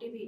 లాంటివి.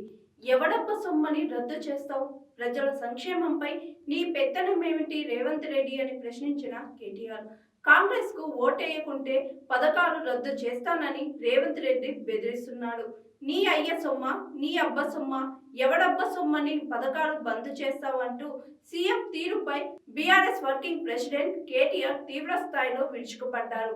ఎవడప్ప సొమ్మని రద్దు చేస్తావు? ప్రజల సంక్షేమంపై నీ పెత్తనమేమిటి రేవంత్ రెడ్డి అని ప్రశ్నించిన కేటీఆర్. కాంగ్రెస్కు ఓటేయకుంటే పథకాలు రద్దు చేస్తానని రేవంత్ రెడ్డి బెదిరిస్తున్నాడు. నీ అయ్య సొమ్మ నీ అబ్బ సొమ్మ ఎవడబ్బ సొమ్మని పథకాలు బంద్ చేస్తావంటూ సీఎం తీరుపై బీఆర్ఎస్ వర్కింగ్ ప్రెసిడెంట్ కేటీఆర్ తీవ్ర స్థాయిలో విరుచుకుపడ్డారు.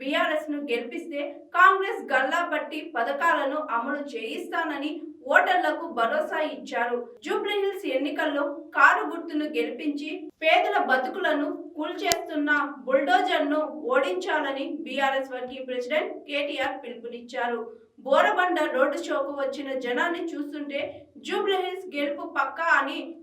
బీఆర్ఎస్ను గెలిపిస్తే కాంగ్రెస్ గల్లా పట్టి పథకాలను అమలు చేయిస్తానని ఓటర్లకు భరోసా ఇచ్చారు. జూబ్లీహిల్స్ ఎన్నికల్లో కారు గుర్తును గెలిపించి పేదల బతుకులను కూల్చేస్తున్న బుల్డోజర్ను ఓడించాలని బీఆర్ఎస్ వర్గీయ ప్రెసిడెంట్ కేటీఆర్ పిలుపునిచ్చారు. బోరబండ రోడ్డు షోకు వచ్చిన జనాన్ని చూస్తుంటే జూబ్లీహిల్స్ గెలుపు పక్కా అని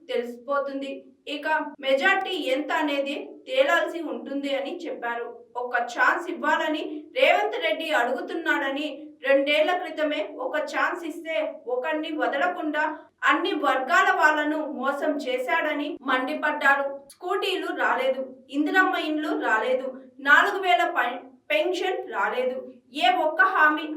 తెలిసిపోతుంది. ఇక మెజార్టీ ఎంత అనేది తేలాల్సి ఉంటుంది అని చెప్పారు. ఒక ఛాన్స్ ఇవ్వాలని రేవంత్ రెడ్డి అడుగుతున్నాడని రెండేళ్ళ క్రితమే ఒక ఛాన్స్ ఇస్తే ఒకరిని వదలకుండా అన్ని వర్గాల వాళ్ళను మోసం చేశాడని మండిపడ్డారు స్కూటీలు రాలేదు ఇందిరమ్మ ఇండ్లు రాలేదు నాలుగు వేల పై- పెన్షన్ రాలేదు ఏ ఒక్క హామీ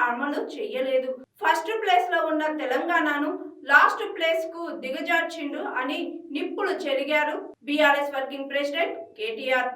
అమలు చేయలేదు. ఫస్ట్ ప్లేస్లో ఉన్న తెలంగాణను లాస్ట్ ప్లేస్కు దిగజార్చిండు అని నిప్పులు చెరిగారు బీఆర్ఎస్ వర్కింగ్ ప్రెసిడెంట్ కేటీఆర్.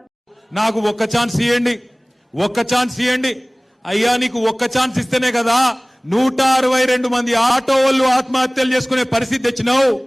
నాకు ఒక్క ఛాన్స్ ఇవ్వండి ఒక్క ఛాన్స్ ఇవ్వండి అయ్యా నీకు ఒక్క ఛాన్స్ ఇస్తేనే కదా. నూట అరవై రెండు మంది ఆటో వాళ్ళు ఆత్మహత్యలు చేసుకునే పరిస్థితి తెచ్చినావు.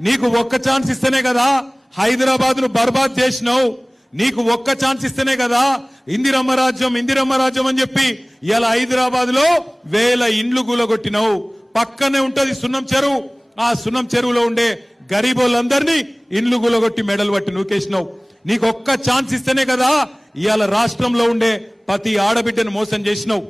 నీకు ఒక్క ఛాన్స్ ఇస్తేనే కదా. హైదరాబాద్ను బర్బాద్ చేసినావు. నీకు ఒక్క ఛాన్స్ ఇస్తేనే కదా. ఇందిరమ్మ రాజ్యం ఇందిరమ్మ రాజ్యం అని చెప్పి ఇలా హైదరాబాద్లో వేల ఇండ్లు గూలగొట్టినావు పక్కనే ఉంటది సున్నం చెరువు. ఆ సున్నం చెరువులో ఉండే గరీబోళ్ళందరినీ ఇండ్లు గులగొట్టి మెడలు పట్టి నూకేసినావు. నీకు ఒక్క ఛాన్స్ ఇస్తేనే కదా. ఇవాళ రాష్ట్రంలో ఉండే ప్రతి ఆడబిడ్డను మోసం చేసినావు.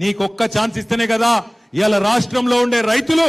నీకొక్క ఛాన్స్ ఇస్తేనే కదా ఇవాళ రాష్ట్రంలో ఉండే రైతులు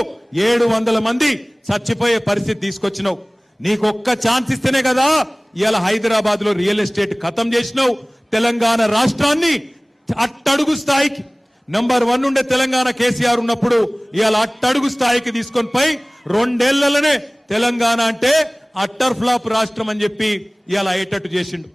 ఏడు వందల మంది చచ్చిపోయే పరిస్థితి తీసుకొచ్చినావు. నీకు ఒక్క ఛాన్స్ ఇస్తేనే కదా ఇవాళ హైదరాబాద్లో రియల్ ఎస్టేట్ ఖతం చేసినావు. తెలంగాణ రాష్ట్రాన్ని అట్టడుగు స్థాయికి నంబర్ వన్ ఉండే తెలంగాణ కేసీఆర్ ఉన్నప్పుడు ఇవాళ అట్టడుగు స్థాయికి తీసుకొని పోయి రెండేళ్ళలోనే తెలంగాణ అంటే అట్టర్ ఫ్లాప్ రాష్ట్రం అని చెప్పి ఇవాళ అయ్యేటట్టు చేసిండు.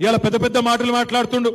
ఇవాళ పెద్ద పెద్ద మాటలు మాట్లాడుతుండు.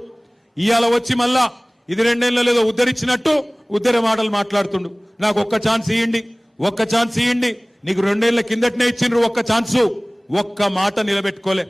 ఇవాళ వచ్చి మళ్ళా ఇది రెండేళ్ళ లేదో ఉద్ధరించినట్టు ఉద్ధర మాటలు మాట్లాడుతుండు. నాకు ఒక్క ఛాన్స్ ఇవ్వండి ఒక్క ఛాన్స్ ఇవ్వండి నీకు రెండేళ్ళ కిందటనే ఇచ్చిండ్రు ఒక్క ఛాన్సు. ఒక్క మాట నిలబెట్టుకోలే.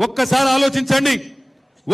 ఒక్కసారి ఆలోచించండి.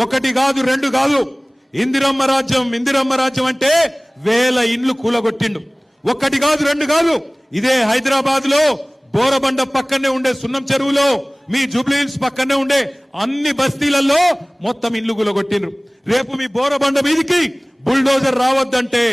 ఒకటి కాదు రెండు కాదు. ఇందిరమ్మ రాజ్యం ఇందిరమ్మ రాజ్యం అంటే వేల ఇండ్లు కూలగొట్టిండు. ఒక్కటి కాదు రెండు కాదు. ఇదే హైదరాబాద్లో బోరబండ పక్కనే ఉండే సున్నం చెరువులో మీ జూబ్లీహిల్స్ పక్కనే ఉండే అన్ని బస్తీలలో మొత్తం ఇల్లు గులగొట్టినరు రేపు మీ బోరబండ మీదికి బుల్డోజర్ రావద్దంటే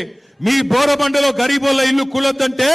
మీ బోరబండలో గరీబోళ్ళ ఇల్లు కూలొద్దంటే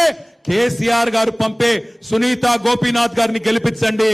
కేసీఆర్ గారు పంపే సునీత గోపీనాథ్ గారిని గెలిపించండి.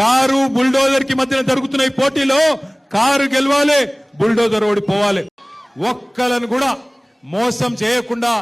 కారు బుల్డోజర్కి మధ్యన జరుగుతున్న ఈ పోటీలో కారు గెలవాలి బుల్డోజర్ ఓడిపోవాలి. ఒక్కలను కూడా మోసం చేయకుండా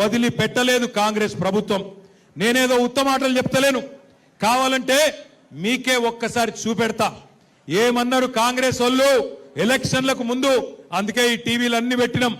వదిలిపెట్టలేదు కాంగ్రెస్ ప్రభుత్వం. నేనేదో ఉత్తమాటలు చెప్తలేను. కావాలంటే మీకే ఒక్కసారి చూపెడతా. ఏమన్నారు కాంగ్రెస్ వాళ్ళు? ఎలక్షన్లకు ముందు. అందుకే ఈ టీవీలు అన్ని పెట్టినాం.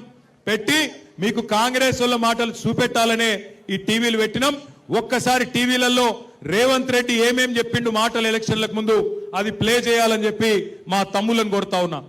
పెట్టి మీకు కాంగ్రెస్ వాళ్ళ మాటలు చూపెట్టాలనే ఈ టీవీలు పెట్టినాం. ఒక్కసారి టీవీలలో రేవంత్ రెడ్డి ఏమేం చెప్పిండు మాటలు ఎలక్షన్లకు ముందు అది ప్లే చేయాలని చెప్పి మా తమ్ములను కొడతా ఉన్నా.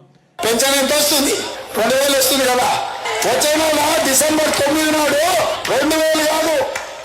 పెన్షన్ ఎంత వస్తుంది? రెండు వేలు వస్తుంది కదా. వచ్చే డిసెంబర్ తొమ్మిది నాడు రెండు వేలు కాదు.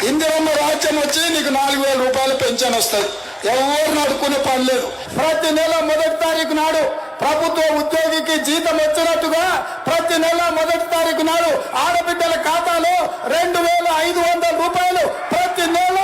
ఇందిరమ్మ రాజ్యం వచ్చి నీకు నాలుగు వేల రూపాయలు పెన్షన్ వస్తుంది. ఎవరు నడుకునే పని లేదు. ప్రతి నెల మొదటి తారీఖు నాడు ప్రభుత్వ ఉద్యోగికి జీతం వచ్చినట్టుగా ప్రతి నెల మొదటి తారీఖు నాడు ఆడబిడ్డల ఖాతాలో రెండు వేల ఐదు వందల రూపాయలు ప్రతి నెల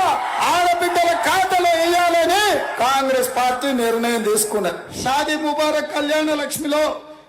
ఆడబిడ్డల ఖాతాలో వేయాలని కాంగ్రెస్ పార్టీ నిర్ణయం తీసుకున్నది. షాదీ ముబారక్ కళ్యాణ లక్ష్మిలో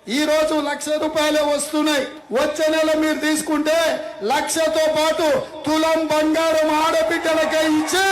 ఈ రోజు లక్ష రూపాయలే వస్తున్నాయి. వచ్చే నెల మీరు తీసుకుంటే లక్షతో పాటు తులం బంగారం ఆడబిడ్డలకై ఇచ్చి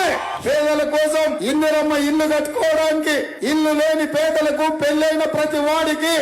పేదల కోసం ఇందిరమ్మ ఇల్లు కట్టుకోవడానికి ఇల్లు లేని పేదలకు పెళ్ళైన ప్రతి వాడికి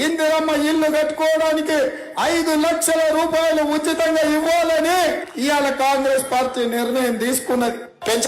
ఇందిరమ్మ ఇల్లు కట్టుకోవడానికి ఐదు లక్షల రూపాయలు ఉచితంగా ఇవ్వాలని ఇవాళ కాంగ్రెస్ పార్టీ నిర్ణయం తీసుకున్నది. పెంచ.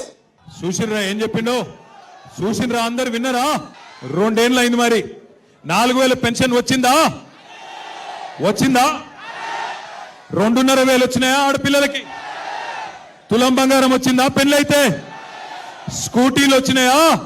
ఏం చెప్పిండో? చూసిండ్రా అందరు విన్నారా? రెండేళ్ళు అయింది మరి. నాలుగు వేల పెన్షన్ వచ్చిందా? వచ్చిందా? రెండున్నర వేలు వచ్చినాయా ఆడపిల్లలకి? తులం బంగారం వచ్చిందా? పెళ్ళైతే? స్కూటీలు వచ్చినాయా?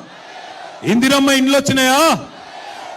ఇందిరమ్మ ఇండ్లు వచ్చినాయా?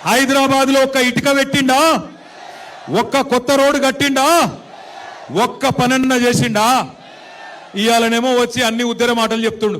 హైదరాబాద్లో ఒక్క ఇటుక పెట్టిండా? ఒక్క కొత్త రోడ్డు కట్టిండా? ఒక్క పనన్న చేసిండా? ఇవాళనేమో వచ్చి అన్ని ఉద్దర మాటలు చెప్తుండు